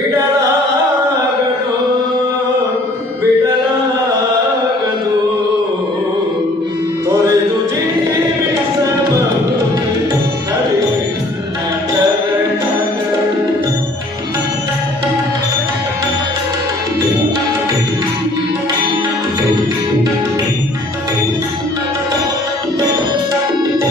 freedom.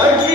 아이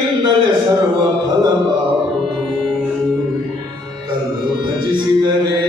ನಿನ್ನಲೆ ಸರ್ವ ಫಲವಾಗುವುದು ತನ್ನು ಭಜಿಸಿದರೆ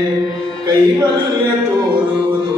ಕೈವಲ್ಯ ತೋರುವುದು.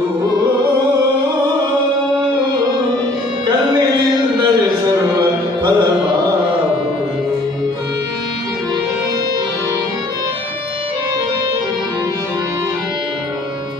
ಕಣ್ಣಿನಿಂದಲೇ ಸರ್ವ ಫಲವಾಗುವುದು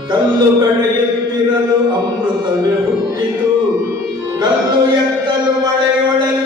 ಕಲ್ಲು ಕಡೆಯುತ್ತಿರಲು ಅಮೃತವೇ ಹುಟ್ಟಿತು. ಕಲ್ಲು ಎತ್ತಲು ಮಳೆಯೊಡನೆ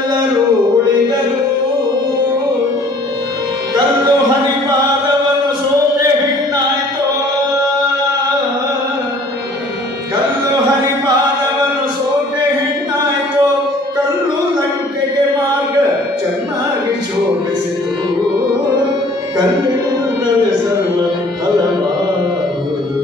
ಕನ್ನಡವೇ ಸರ್ವ ಫಲವಾಗುವುದು.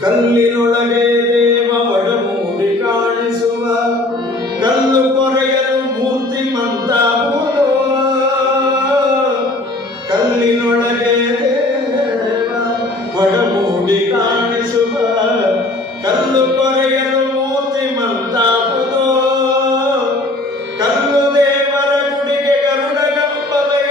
ಕಲ್ಲಿನೊಳಗೆ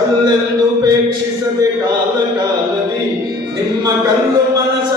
ಕಲ್ಲೆಂದು ಪೇಕ್ಷಿಸದೆ ಕಾಲ ಕಾಲದಿ ನಿಮ್ಮ ಕಲ್ಲು ಮನಸ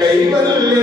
ಕೈಬಲ್ಲೆ